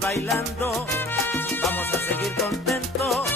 Bailando, vamos a seguir contentos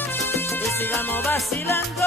y sigamos vacilando.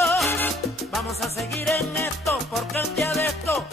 Vamos a seguir en esto porque el día de esto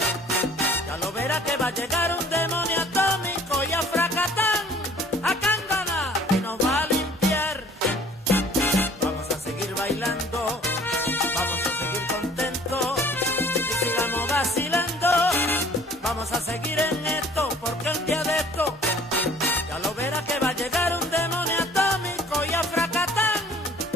ya lo verá que va a llegar un demonio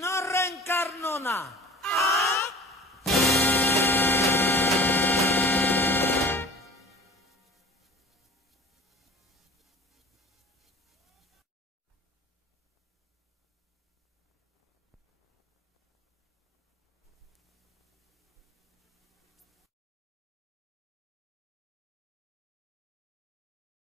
no reencarnona.